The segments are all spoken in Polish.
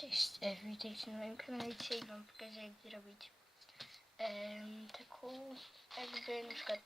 Cześć, e, witajcie na moim kanale. Dzisiaj wam pokażę jak zrobić em, taką jakby na przykład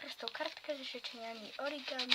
prostą kartkę z życzeniami origami.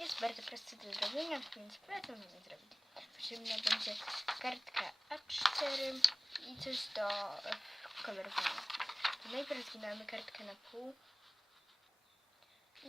Jest bardzo proste do zrobienia, więc polecam wam zrobić. Potrzebna będzie kartka A4 i coś do e, kolorowania. Najpierw zginamy kartkę na pół.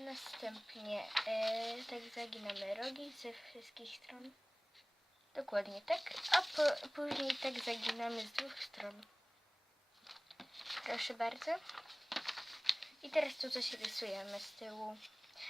Następnie e, tak zaginamy rogi ze wszystkich stron. Dokładnie tak. A po, później tak zaginamy z dwóch stron. Proszę bardzo. I teraz tu coś rysujemy z tyłu.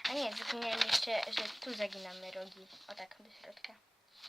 A nie, zapomniałem jeszcze, że tu zaginamy rogi. O tak, do środka.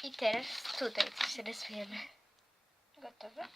I teraz tutaj coś rysujemy. Gotowe.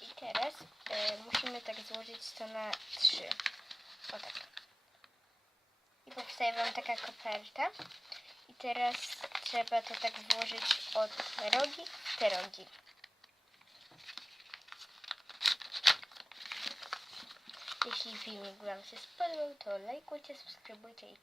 I teraz e, musimy tak złożyć to na trzy. Powstaje wam taka koperta. I teraz trzeba to tak włożyć od rogi te rogi. Jeśli filmik wam się spodobał, to lajkujcie, subskrybujcie i